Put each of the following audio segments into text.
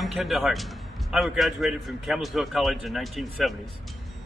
I'm Ken DeHart. I was graduated from Campbellsville College in 1970s,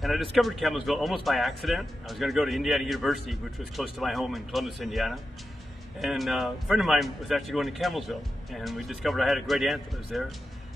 and I discovered Campbellsville almost by accident. I was going to go to Indiana University, which was close to my home in Columbus, Indiana, and uh, a friend of mine was actually going to Campbellsville, and we discovered I had a great aunt that was there.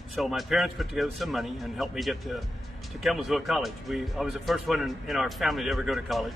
So my parents put together some money and helped me get to, to Campbellsville College. We, I was the first one in, in our family to ever go to college,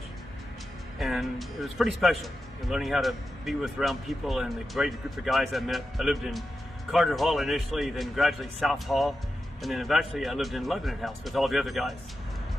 and it was pretty special. Learning how to be with around people and the great group of guys I met. I lived in Carter Hall initially, then gradually South Hall, and then eventually I lived in Lebanon House with all the other guys.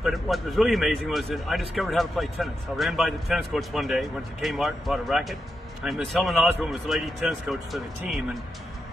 But what was really amazing was that I discovered how to play tennis. I ran by the tennis courts one day, went to Kmart, bought a racket, and Miss Helen Osborne was the lady tennis coach for the team, and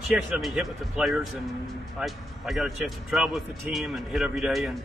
she actually let me hit with the players, and I, I got a chance to travel with the team and hit every day. And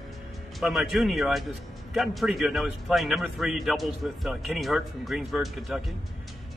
by my junior year, I just gotten pretty good, and I was playing number three doubles with uh, Kenny Hurt from Greensburg, Kentucky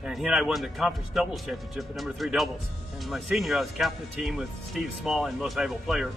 and he and I won the conference doubles championship at number three doubles. And my senior, I was captain of the team with Steve Small and most valuable player.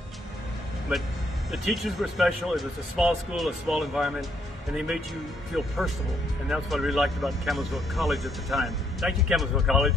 But the teachers were special. It was a small school, a small environment, and they made you feel personal. And that's what I really liked about Campbellsville College at the time. Thank you, Campbellsville College.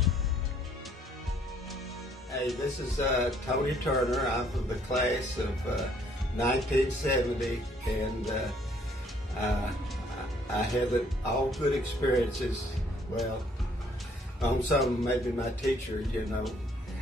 Hey, this is uh, Tony Turner. I'm from the class of uh, 1970, and uh, uh I had all good experiences. Well, on some, maybe my teacher, you know,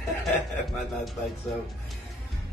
might not think so.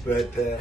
But uh,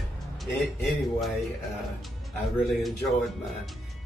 anyway, uh, I really enjoyed my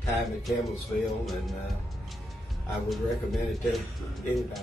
time at Campbellsville, and uh, I would recommend it to anybody.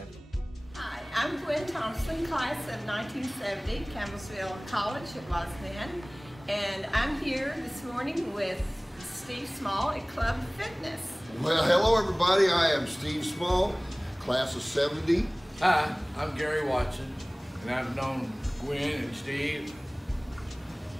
Hi, I'm Gwen Thompson, class of 1970, Campbellsville College it was then, and I'm here this morning with Steve Small at Club Fitness. Well, hello everybody, I am Steve Small, class of 70, Hi, I'm Gary Watson, and I've known Gwen and Steve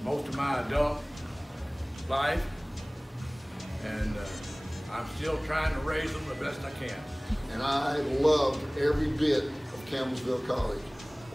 most of my adult life, and uh, I'm still trying to raise them the best I can. And I loved every bit of Campbellsville College.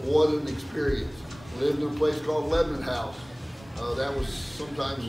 What an experience. Lived in a place called Lebanon House. Uh, that was sometimes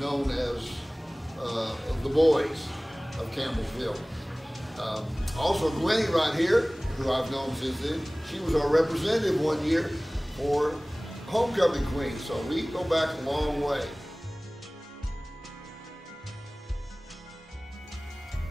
known as uh, the boys of Campbellsville. Um, also, Gwenny right here who I've known since then. She was our representative one year for Homecoming Queen, so we go back a long way.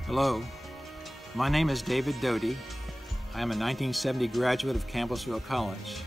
Hello, my name is David Doty. I am a 1970 graduate of Campbellsville College.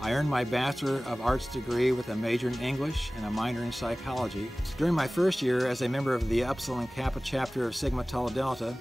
I earned my Bachelor of Arts degree with a major in English and a minor in psychology. During my first year as a member of the Upsilon Kappa chapter of Sigma Tau Delta,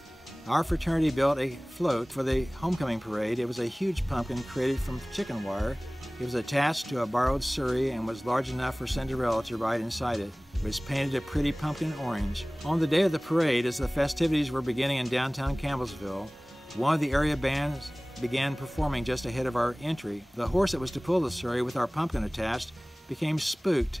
our fraternity built a float for the homecoming parade. It was a huge pumpkin created from chicken wire. It was attached to a borrowed surrey and was large enough for Cinderella to ride inside it. It was painted a pretty pumpkin orange. On the day of the parade, as the festivities were beginning in downtown Campbellsville, one of the area bands began performing just ahead of our entry. The horse that was to pull the surrey with our pumpkin attached became spooked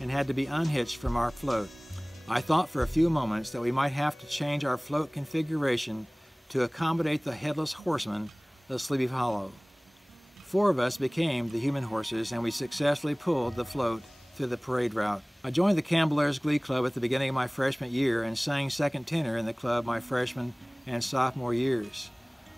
and had to be unhitched from our float. I thought for a few moments that we might have to change our float configuration to accommodate the headless horseman of Sleepy Hollow. Four of us became the human horses and we successfully pulled the float through the parade route. I joined the Campbellairs Glee Club at the beginning of my freshman year and sang second tenor in the club my freshman and sophomore years.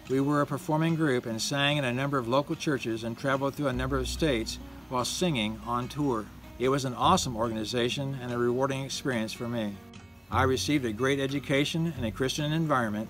We were a performing group and sang in a number of local churches and traveled through a number of states while singing on tour. It was an awesome organization and a rewarding experience for me. I received a great education in a Christian environment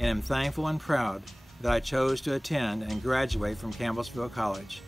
and am thankful and proud that I chose to attend and graduate from Campbellsville College.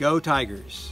Go Tigers!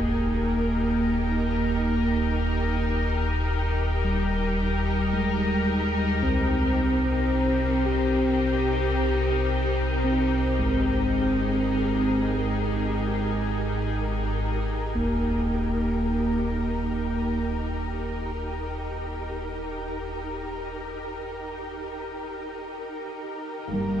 You.